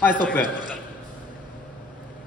はいストップ。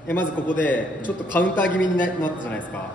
えまずここでちょっとカウンター気味にななったじゃないですか、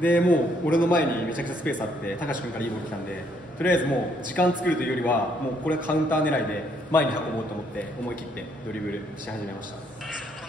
でもう俺の前にめちゃくちゃスペースあって高橋君からいいボール来たんでとりあえずもう時間作るというよりはもうこれカウンター狙いで前に運ぼうと思って思い切ってドリブルし始めました。今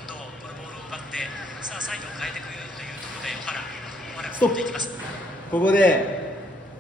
度このボールを奪ってさあサイドを変えてくるというところで小原小原ストップ。が打っていきます。ここで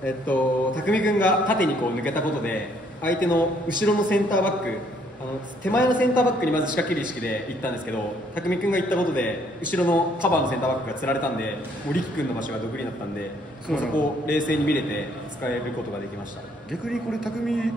えっと匠君が縦にこう抜けたことで相手の後ろのセンターバックあの手前のセンターバックにまず仕掛ける意識で行ったんですけど匠君が行ったことで後ろのカバーのセンターバックがつられたんでもう力君の場所が独りになったんでそこを冷静に見れて使えることができました。逆にこれ匠引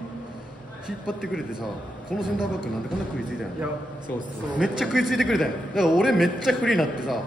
っ張ってくれてさこのセンターバックなんでこんな食いついたんや？いやそうそうめっちゃ食いついてくれたんや。だから俺めっちゃ不利になってさ。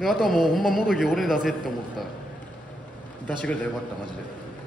であとはもうほんまもどき俺出せって思った出してくれたらよかったマジで。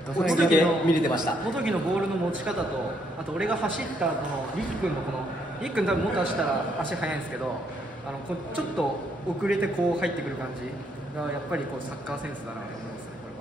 落ち着いて見れてました。元木のボールの持ち方とあと俺が走った後の力君のこの力君多分もっと走ったら足速いんですけどあのこうちょっと遅れてこう入ってくる感じがやっぱりこうサッカーセンスだなと思うんですねこれ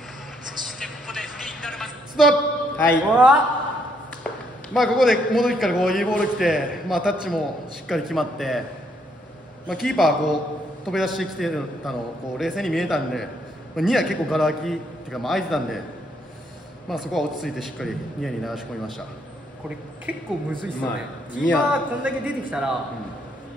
は。そしてここでフリーになるまずストップ！はい。まあここで戻りからこういいボール来て、まあ、タッチもしっかり決まって、まあ、キーパーはこう飛び出してきてたのをこう冷静に見えたんで、まあ、ニア結構ガラ空きっていうかまあ空いてたんで、まあ、そこは落ち着いてしっかりニアに流し込みました。これ結構むずいっすよね、まあキーパーこんだけ出てきたら、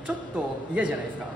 ちょっと嫌じゃないですか。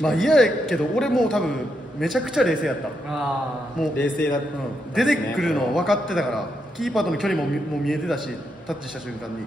まあ嫌やけど俺もう多分めちゃくちゃ冷静やった。あもう冷静だ、うん。出てくるの分かってたからキーパーとの距離もみもう見えてたしタッチした瞬間に。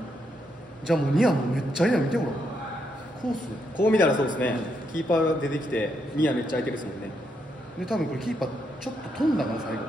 じゃあもうニアもめっちゃいいや見てほらコースこう見たらそうですね、キーパーが出てきてニアめっちゃ空いてるですもんね。で多分これキーパーちょっと飛んだかな最後。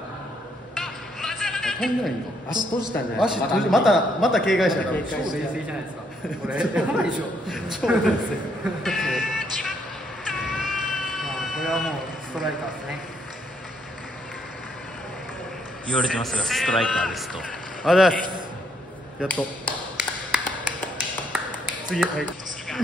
飛んでないんか足閉じたんじゃない足閉じまたまた警戒者だ。あ警戒しやすいじゃないですか。これやばいでしょ。超冷静まあこれはもうストライカーですね。言われてますがストライカーですと。ありがとうございます。やっと。次はいとするが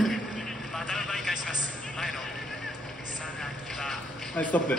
また奪い返します前のさらにははいストップ。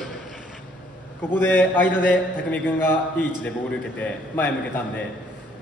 ここで間で匠君がいい位置でボール受けて前向けたんで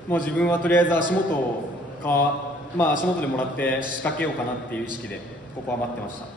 もう自分はとりあえず足元かまあ足元でもらって仕掛けようかなっていう意識でここは待ってました、は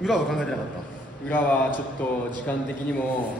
裏は考えてなかった？い、裏はちょっと時間的にも、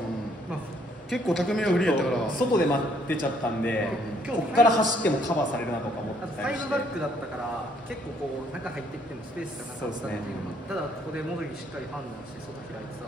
結構匠が不利やったから。外で待ってちゃったんで、ここから走ってもカバーされるなとか思ってたりして。ファイブバックだったから結構こう中入ってきてもスペースがなかったっていうのもただここでモドリしっかり判断して外開いてた。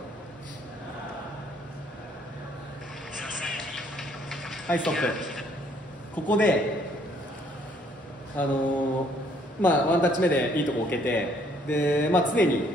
はいストップ。ここであのーまあワンタッチ目でいいとこ置けてで、まあ、常に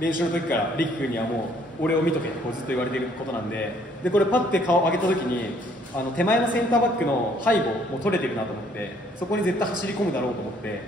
練習の時からリックにはもう俺を見とけってこうずっと言われていることなんで。でこれパッて顔を上げた時にあの手前のセンターバックの背後も取れてるなと思ってそこに絶対走り込むだろうと思って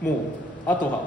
もうあとは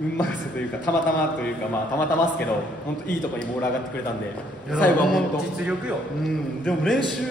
運任せというかたまたまというかまあたまたまですけど本当いいところにボール上がってくれたんで最後は本当。実力よ。うん。でも練習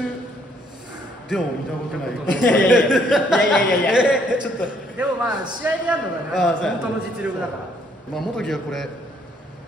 でも見たことない。いやいやいやいやいやいやちょっと。でもまあ試合でやるのがね。本当の実力だから。まあ元木はこれ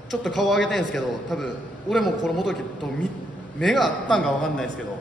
ちょっと顔上げてんですけど多分俺もこの元木とみ目があったんか分かんないですけど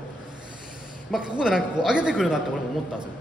まあここでなんかこう上げてくるなって俺も思ったんですよ。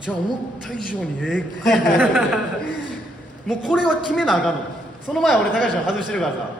じゃあ思った以上にええ食いボールって。もうこれは決めなあかんの。その前俺高橋の外してるからさ。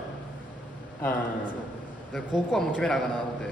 あでここはもう決めなあかんなと思って。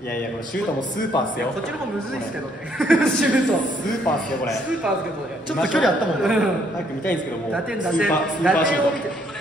ーいやいやこれシュートもスーパーっすよ。こっちの方むずいですけどね。シュートスーパーっすよこれ。スーパーですけどね。ちょっと距離あったもんね。早く見たいんですけども打点ス打点。ーパースーパー打シュート。点を見て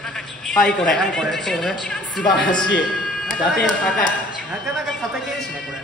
はいこれ。はいこれ。そうね。素晴らしい。打点高い。なかなか叩けるしねこれ。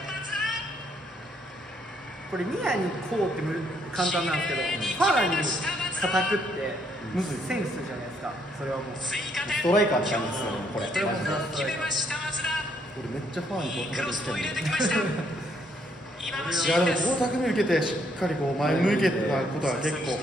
これニアにこうってむ簡単なんですけどファーに叩くってむずいセンスじゃないですか。それはもう。ストライカーって感じですよねこれ。それめっちゃファンにこうクロスを入れてきました。今のシいやでもここ匠受けてしっかりこう前向けたことは結構。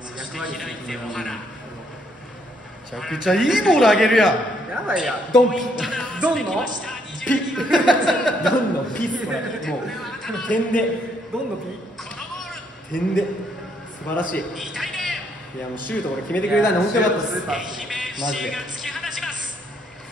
そして開いて小原めちゃくちゃいいボールあげるやん。やばいやドンピドンのピッ。ドンのピッもう多分点で。ドンのピ点で。素晴らしい。いやもうシュートこ決めてくれたんで本当によかったです。マジで。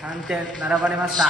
3点並ばれました。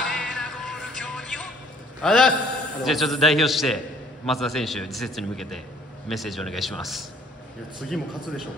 ありがとうございます。じゃあちょっと代表して松田選手次節に向けてメッセージお願いします。いや次も勝つでしょ。う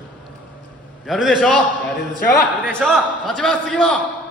やるでしょ。やるでしょ。やるでしょ。勝ちます次も。